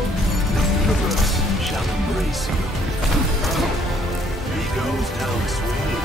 The universe shall embrace you. He goes down swinging.